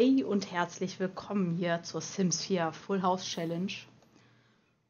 Hey und herzlich willkommen hier zur Sims 4 Full House Challenge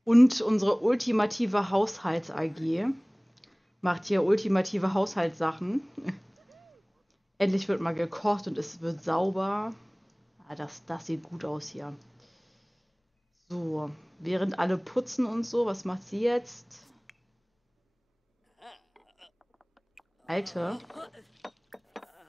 und unsere ultimative Haushalts AG macht hier ultimative Haushaltssachen. Endlich wird mal gekocht und es wird sauber. Ja, das, das sieht gut aus hier. So, während alle putzen und so, was macht sie jetzt? Alte,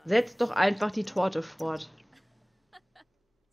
setz doch einfach die Torte fort.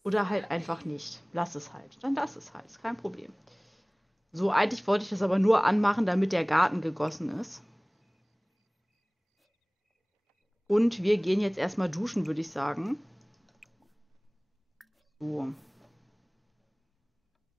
Oder halt einfach nicht. Lass es halt. Dann lass es halt. Ist kein Problem. So, eigentlich wollte ich das aber nur anmachen, damit der Garten gegossen ist. Und wir gehen jetzt erstmal duschen, würde ich sagen. So.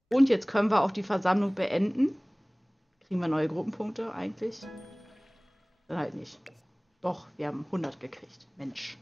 Und jetzt können wir auch die Versammlung beenden. Kriegen wir neue Gruppenpunkte eigentlich? Dann halt nicht. Doch, wir haben 100 gekriegt. Mensch.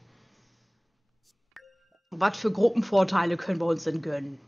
Was für Gruppenvorteile können wir uns denn gönnen?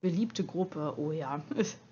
Beliebte Gruppe, oh ja.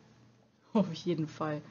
Auf jeden Fall.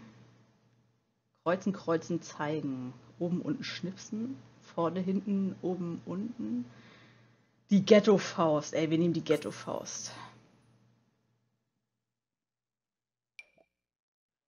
Kreuzen, kreuzen, zeigen. Oben, unten schnipsen. Vorne, hinten, oben, unten. Die Ghetto-Faust. Ey, wir nehmen die Ghetto-Faust.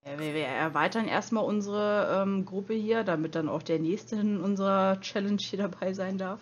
Ja, wir, wir, erweitern erstmal unsere ähm, Gruppe hier, damit dann auch der nächste in unserer Challenge hier dabei sein darf.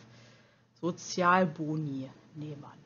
Sozialboni nehmen.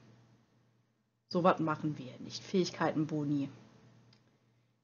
So was machen wir nicht. Fähigkeitenboni.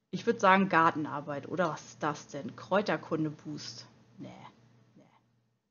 Ich würde sagen Gartenarbeit. Oder was ist das denn? Kräuterkunde Boost. Nee.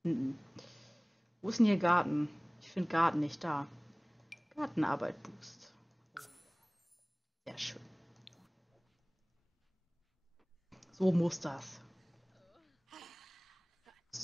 nee. Mm -mm. Wo ist denn hier Garten? Ich finde Garten nicht da. Gartenarbeit Boost. Sehr schön. So muss das.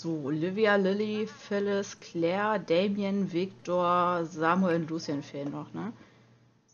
So, Olivia, Lily, Phyllis, Claire, Damien, Victor, Samuel und Lucien fehlen noch, ne?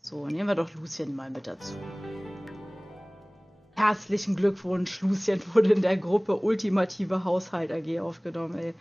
So, nehmen wir doch Lucien mal mit dazu. Herzlichen Glückwunsch, Lucien wurde in der Gruppe Ultimative Haushalt AG aufgenommen, ey.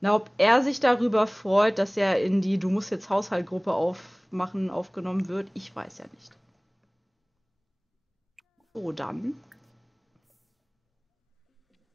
Na, ob er sich darüber freut, dass er in die Du musst jetzt Haushaltgruppe aufmachen aufgenommen wird, ich weiß ja nicht. So, dann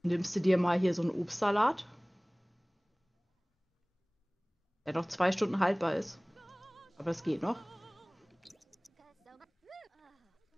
nimmst du dir mal hier so einen Obstsalat, der noch zwei Stunden haltbar ist. Aber es geht noch.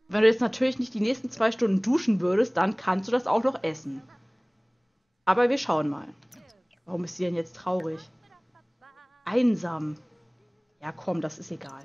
Wenn du jetzt natürlich nicht die nächsten zwei Stunden duschen würdest, dann kannst du das auch noch essen. Aber wir schauen mal. Warum ist sie denn jetzt traurig? Einsam. Ja komm, das ist egal.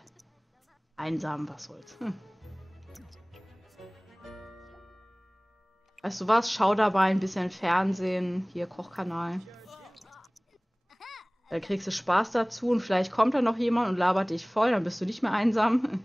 Einsam, was soll's. Hm. Weißt du was? Schau dabei ein bisschen Fernsehen. Hier, Kochkanal. Da kriegst du Spaß dazu und vielleicht kommt da noch jemand und labert dich voll, dann bist du nicht mehr einsam.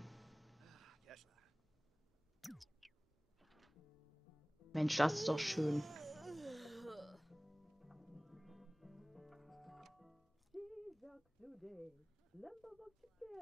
Mensch, das ist doch schön.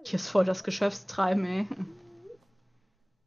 Hier ist voll das Geschäftstreiben, ey.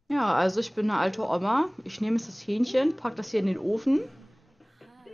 Ja, also ich bin eine alte Oma. Ich nehme jetzt das Hähnchen, pack das hier in den Ofen.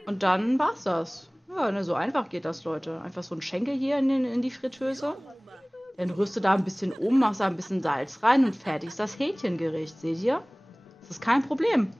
Und dann war's das. Ja, ne, so einfach geht das, Leute. Einfach so ein Schenkel hier in, den, in die Fritteuse. Dann rührst du da ein bisschen um, machst da ein bisschen Salz rein und fertig ist das Hähnchengericht. Seht ihr? Das ist kein Problem.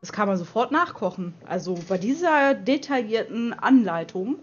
Das kann man sofort nachkochen. Also bei dieser detaillierten Anleitung.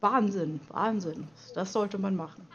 Wahnsinn, Wahnsinn. Das sollte man machen.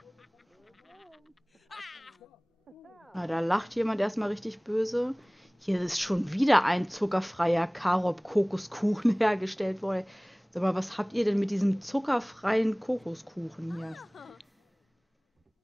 Na, da lacht jemand erstmal richtig böse. Hier ist schon wieder ein zuckerfreier Karob-Kokoskuchen hergestellt worden. Sag mal, was habt ihr denn mit diesem zuckerfreien Kokoskuchen hier?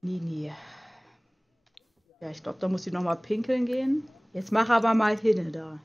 Nee, nee. Ja, ich glaube, da muss ich nochmal pinkeln gehen. Jetzt mach aber mal hinne da.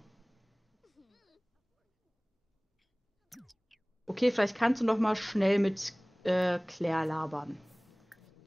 Okay, vielleicht kannst du noch mal schnell mit äh, Claire labern.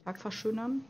Tag verschönern.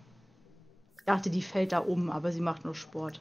Ich dachte, die fällt da um, aber sie macht nur Sport.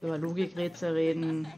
Über Logikrätsel reden,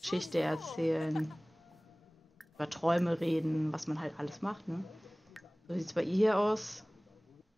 Geschichte erzählen, über Träume reden, was man halt alles macht, ne? So sieht es bei ihr hier aus.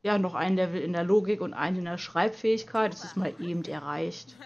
Ja, noch ein Level in der Logik und ein in der Schreibfähigkeit. Das ist mal eben erreicht.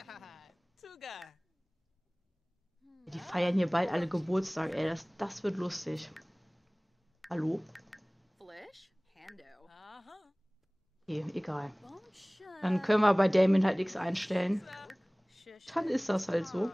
Die feiern hier bald alle Geburtstag, ey. Das, das wird lustig. Hallo? Okay, egal. Dann können wir bei Damien halt nichts einstellen. Dann ist das halt so.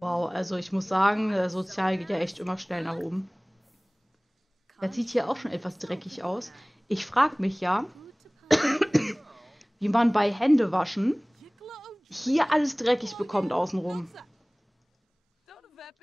Wow, also ich muss sagen, Sozial geht ja echt immer schnell nach oben. Das sieht hier auch schon etwas dreckig aus. Ich frage mich ja, wie man bei Händewaschen hier alles dreckig bekommt außenrum.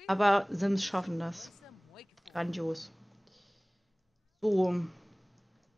Aber Sims schaffen das. Grandios. So.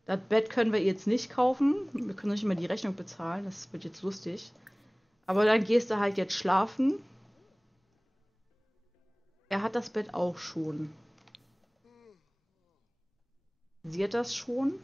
Das Bett können wir jetzt nicht kaufen. Wir können nicht mehr die Rechnung bezahlen. Das wird jetzt lustig. Aber dann gehst du halt jetzt schlafen. Er hat das Bett auch schon. Sie hat das schon.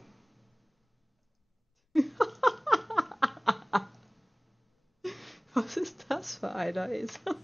Was ist das für einer?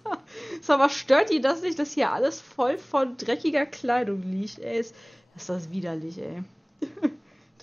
Sag mal, stört die das nicht, dass hier alles voll von dreckiger Kleidung liegt? Ey, ist, ist das widerlich, ey.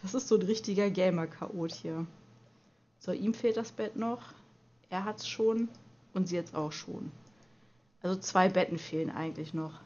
Das ist so ein richtiger Gamer-Chaot hier. So, ihm fehlt das Bett noch. Er hat's schon. Und sie jetzt auch schon. Also zwei Betten fehlen eigentlich noch.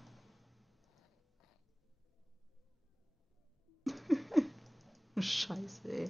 Scheiße, ey.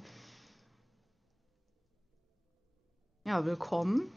Ja, willkommen.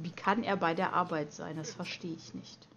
Wie kann er bei der Arbeit sein? Das verstehe ich nicht.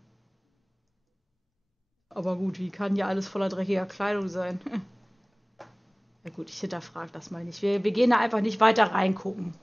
Aber gut, wie kann ja alles voller dreckiger Kleidung sein? ja gut, ich hinterfrage das mal nicht. Wir, wir gehen da einfach nicht weiter reingucken.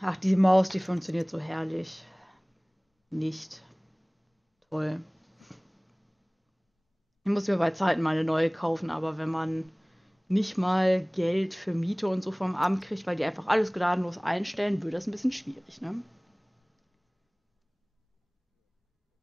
Ach, die Maus, die funktioniert so herrlich. Nicht. Toll. Ich muss mir bei Zeiten mal eine neue kaufen, aber wenn man nicht mal Geld für Miete und so vom Amt kriegt, weil die einfach alles gnadenlos einstellen, wird das ein bisschen schwierig, ne?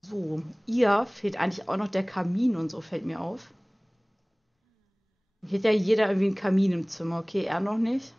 So, ihr fehlt eigentlich auch noch der Kamin und so, fällt mir auf. Hier hat ja jeder irgendwie einen Kamin im Zimmer. Okay, er noch nicht.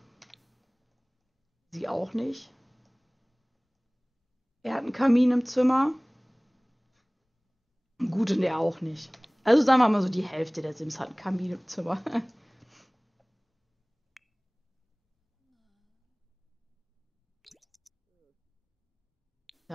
Sie auch nicht. Er hat einen Kamin im Zimmer. Gut, und er auch nicht. Also sagen wir mal so, die Hälfte der Sims hat einen Kamin im Zimmer.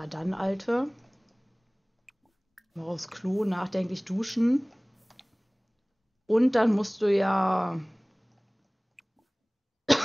Ja, dann, Alte. Mal aufs Klo, nachdenklich duschen. Und dann musst du ja...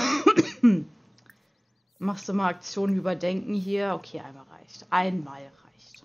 Machst du mal Aktionen überdenken hier. Okay, einmal reicht. Einmal reicht.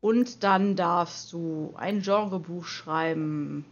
Und dann darfst du ein Genrebuch schreiben.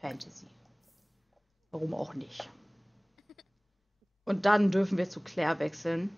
Fantasy. Warum auch nicht. Und dann dürfen wir zu Claire wechseln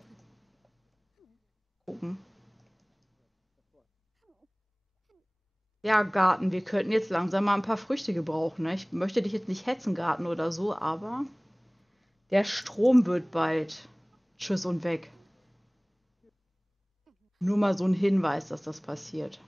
gucken. Ja, Garten, wir könnten jetzt langsam mal ein paar Früchte gebrauchen. Ne? Ich möchte dich jetzt nicht hetzen, Garten oder so, aber der Strom wird bald. Tschüss und weg. Nur mal so ein Hinweis, dass das passiert.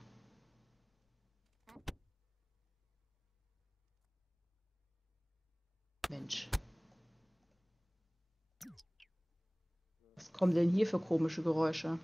Mensch. Was kommen denn hier für komische Geräusche?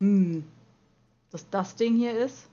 Hm. Dass das Ding hier ist?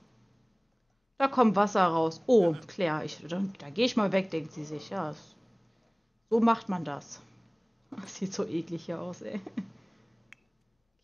Da kommt Wasser raus. Oh, Claire, ich, da, da gehe ich mal weg, denkt sie sich. Ja, so macht man das. Das sieht so eklig hier aus, ey.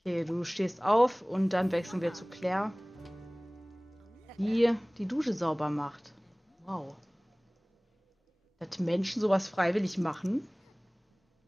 Okay, du stehst auf und dann wechseln wir zu Claire, die die Dusche sauber macht. Wow. Dass Menschen sowas freiwillig machen?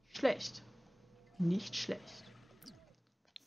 Schlecht. Nicht schlecht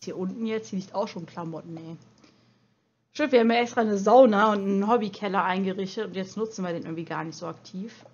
hier unten jetzt? Hier liegt auch schon Klamotten, ey. Stimmt, wir haben ja extra eine Sauna und einen Hobbykeller eingerichtet und jetzt nutzen wir den irgendwie gar nicht so aktiv.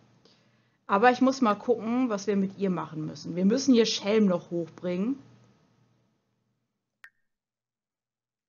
Aber ich muss mal gucken, was wir mit ihr machen müssen. Wir müssen hier Schelm noch hochbringen.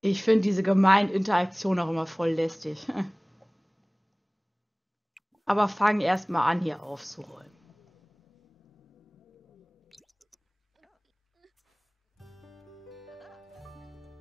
Ich finde diese gemeine Interaktion auch immer voll lästig. Aber fangen erstmal an, hier aufzuräumen.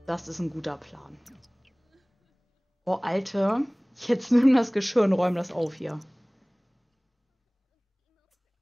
Das ist ein guter Plan. Oh, Alte. Jetzt nimm das Geschirr und räum das auf hier.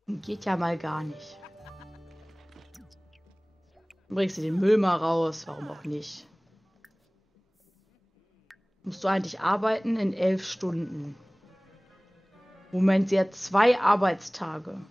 Geht ja mal gar nicht. Dann bringst du den Müll mal raus. Warum auch nicht? Musst du eigentlich arbeiten in elf Stunden. Moment, sie hat zwei Arbeitstage.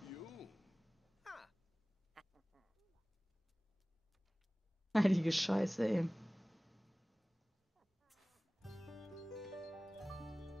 Heilige Scheiße, ey.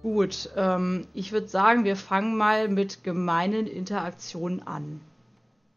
Gut, ähm, ich würde sagen, wir fangen mal mit gemeinen Interaktionen an.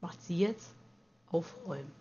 Macht sie jetzt? Aufräumen.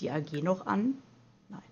Die AG noch an? Nein.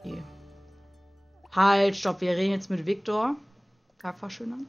Okay. Halt, stopp, wir reden jetzt mit Viktor. Tag verschönern.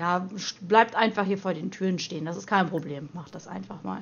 Ja, bleibt einfach hier vor den Türen stehen. Das ist kein Problem. Macht das einfach mal.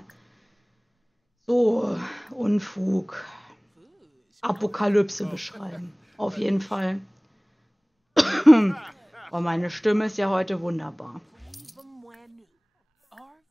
So, Unfug. Apokalypse beschreiben. Auf jeden Fall. oh, meine Stimme ist ja heute wunderbar.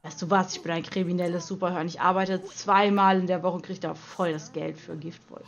Weißt du was? Ich bin ein kriminelles Superhörn. Ich arbeite zweimal in der Woche und kriege da voll das Geld für Giftwolke.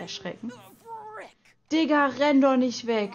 Erschrecken. Digga, renn doch nicht weg.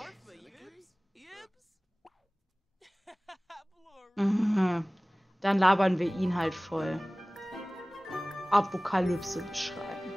Mhm. Dann labern wir ihn halt voll. Apokalypse beschreiben.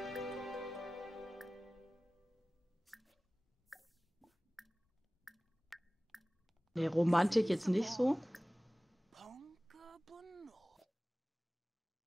Ne, Romantik jetzt nicht so.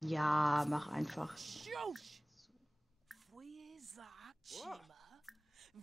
Ja, mach einfach.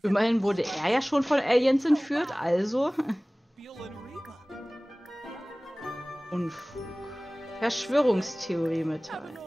Immerhin wurde er ja schon von Aliens entführt, also. Unfug. Verschwörungstheorie mitteilen.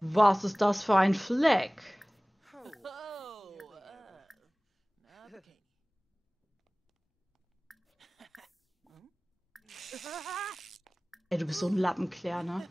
Was ist das für ein Fleck? Ey, du bist so ein Lappenklärer, ne?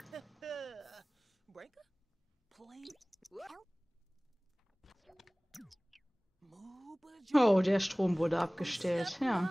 Oh, der Strom wurde abgestellt. Ja.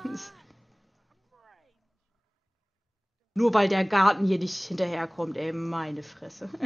Nur weil der Garten hier nicht hinterherkommt, ey, meine Fresse.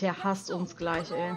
Der hasst uns gleich, ey.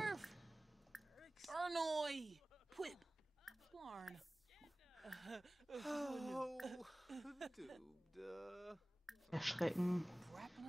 Erschrecken.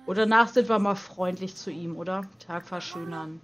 Oder nach sind wir mal freundlich zu ihm, oder? Tag verschönern.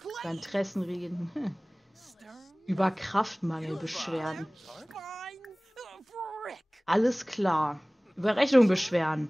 Über Interessen reden. Über Kraftmangel beschweren. Alles klar. Über Rechnung beschweren.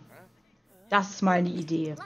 Das ist mal eine Idee.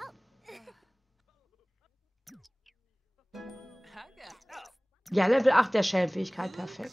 Ja, Level 8 der Schellenfähigkeit, perfekt.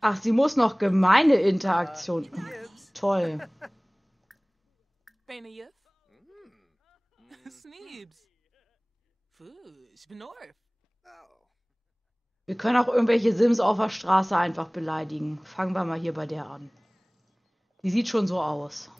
Ach, sie muss noch gemeine Interaktion. Toll. Wir können auch irgendwelche Sims auf der Straße einfach beleidigen. Fangen wir mal hier bei der an. Die sieht schon so aus.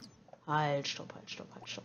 Halt, stopp, halt, stopp, halt, stopp.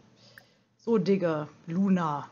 So, Digga, Luna.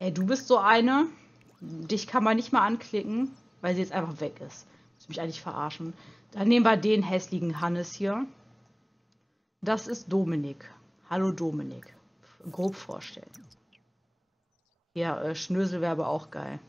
Ey, du bist so eine. Dich kann man nicht mal anklicken, weil sie jetzt einfach weg ist. Muss mich eigentlich verarschen. Dann nehmen wir den hässlichen Hannes hier. Das ist Dominik. Hallo Dominik. Grob vorstellen. Ja, äh, Schnösel wäre aber auch geil.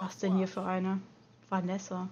Was denn hier für eine? Vanessa.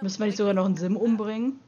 Müssen wir nicht sogar noch einen Sim umbringen?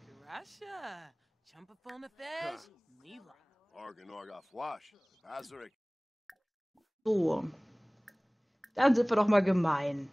So. Dann sind wir doch mal gemein.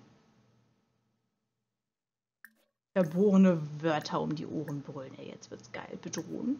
Verborene Wörter um die Ohren brüllen. Ey, jetzt wird's geil. Bedrohen.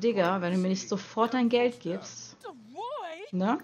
Digga, wenn du mir nicht sofort dein Geld gibst. Ne?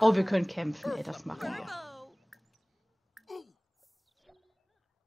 Oh, wir können kämpfen, ey, das machen wir.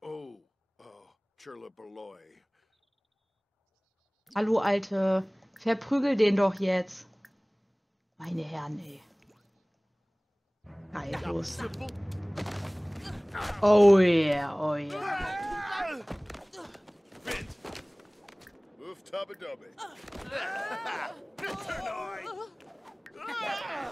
Oh, oh, Hallo, Alte. Verprügel den doch jetzt. Meine Herren, ey. Neidlos. Oh yeah, oh yeah.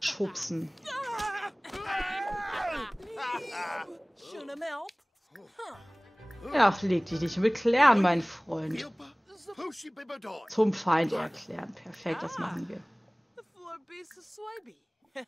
Schubsen. Ja, leg dich nicht mit klären, mein Freund. Zum Feind erklären. Perfekt, das machen wir.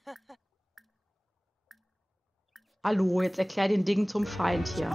Hallo, jetzt erklär den Ding zum Feind hier.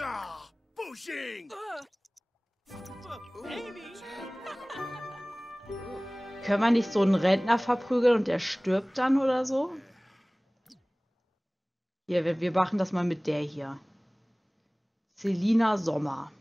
Ah, Pushing. Baby. Können wir nicht so einen Rentner verprügeln und der stirbt dann oder so? Hier, wir, wir machen das mal mit der hier. Selina Sommer.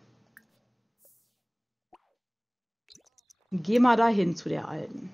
Geh mal dahin zu der Alten.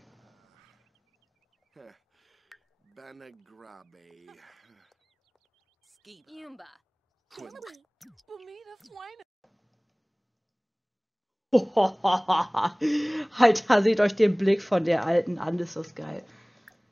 Alter, seht euch den Blick von der Alten an, ist das geil.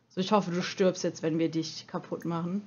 So, ich hoffe, du stirbst jetzt, wenn wir dich kaputt machen.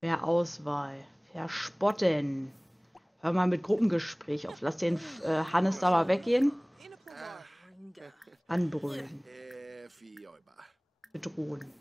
Wer Auswahl. Verspotten. Hör mal mit Gruppengespräch auf. Lass den äh, Hannes da mal weggehen. Anbrüllen. Bedrohen.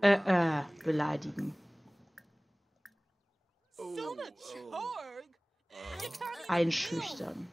Äh, äh, beleidigen. Einschüchtern.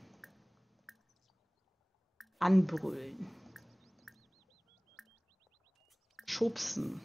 Anbrüllen. Schubsen.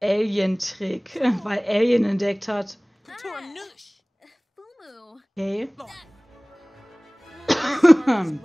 Alien-Trick, weil Alien entdeckt hat. Fumu. Okay.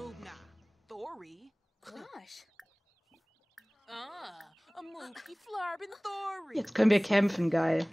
Ah. Jetzt können wir kämpfen, geil.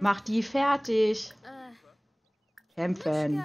Mach die fertig. uh, Kämpfen.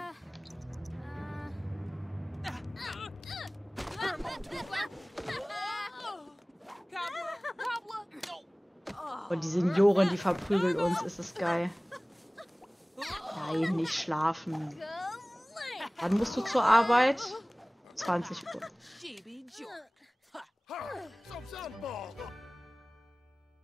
Und die Seniorin, die verprügelt uns. Ist es geil. Nein, nicht schlafen. Wann musst du zur Arbeit? 20 Uhr.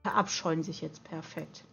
Verabscheuen sich jetzt perfekt.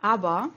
Aber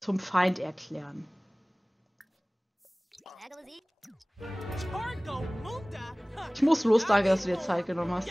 zum Feind erklären. Ich muss los, danke, dass du dir Zeit genommen hast.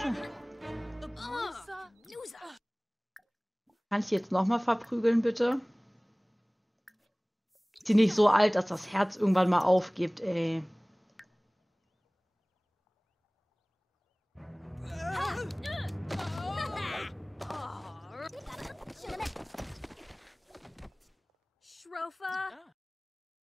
Kann ich die jetzt nochmal verprügeln, bitte? Ist die nicht so alt, dass das Herz irgendwann mal aufgibt, ey.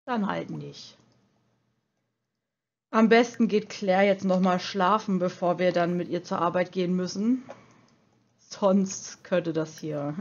Dann halt nicht. Am besten geht Claire jetzt nochmal schlafen, bevor wir dann mit ihr zur Arbeit gehen müssen. Sonst könnte das hier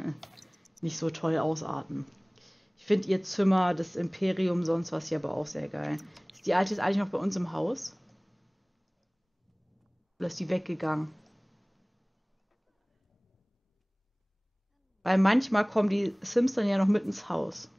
nicht so toll ausarten. Ich finde ihr Zimmer, das Imperium, sonst was hier aber auch sehr geil. Ist die Alte jetzt eigentlich noch bei uns im Haus? Oder ist die weggegangen? Weil manchmal kommen die Sims dann ja noch mit ins Haus.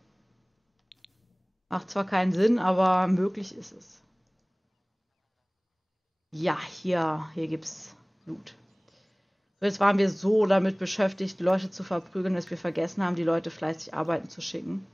Macht zwar keinen Sinn, aber möglich ist es. Ja, hier, hier gibt's Loot. Jetzt waren wir so damit beschäftigt, Leute zu verprügeln, dass wir vergessen haben, die Leute fleißig arbeiten zu schicken.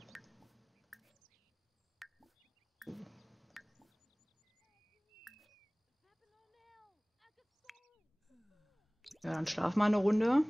Ja, dann schlaf mal eine Runde.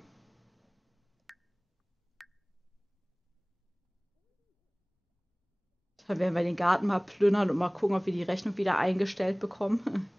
Dann werden wir den Garten mal plündern und mal gucken, ob wir die Rechnung wieder eingestellt bekommen.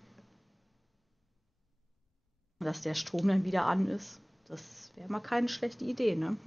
Dass der Strom dann wieder an ist. Das wäre mal keine schlechte Idee, ne?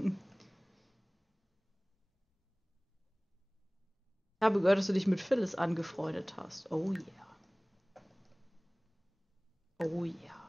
Ich habe gehört, dass du dich mit Phyllis angefreundet hast. Oh yeah. Oh yeah.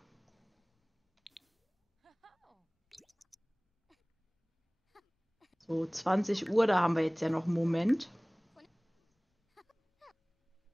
So, 20 Uhr, da haben wir jetzt ja noch einen Moment.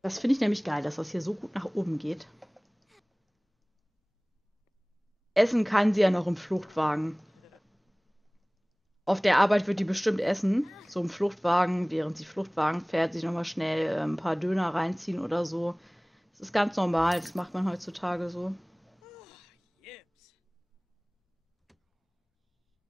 Das finde ich nämlich geil, dass das hier so gut nach oben geht. Essen kann sie ja noch im Fluchtwagen. Auf der Arbeit wird die bestimmt essen. So im Fluchtwagen, während sie Fluchtwagen fährt, sich nochmal schnell äh, ein paar Döner reinziehen oder so. Das ist ganz normal, das macht man heutzutage so.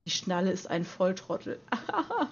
Die Schnalle ist ein Volltrottel.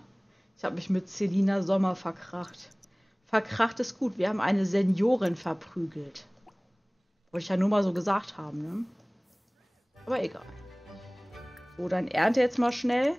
Ich habe mich mit Selina Sommer verkracht. Verkracht ist gut. Wir haben eine Seniorin verprügelt. Wollte ich ja nur mal so gesagt haben, ne? Aber egal. So, dann ernte jetzt mal schnell.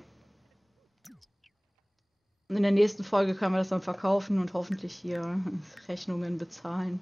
Und in der nächsten Folge können wir das dann verkaufen und hoffentlich hier Rechnungen bezahlen.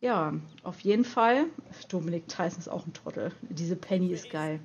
Ja, auf jeden Fall. Dominik Tyson ist auch ein Trottel. Diese Penny ist geil.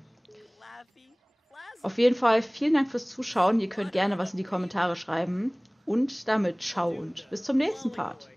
Auf jeden Fall vielen Dank fürs Zuschauen. Ihr könnt gerne was in die Kommentare schreiben. Und damit ciao und bis zum nächsten Part.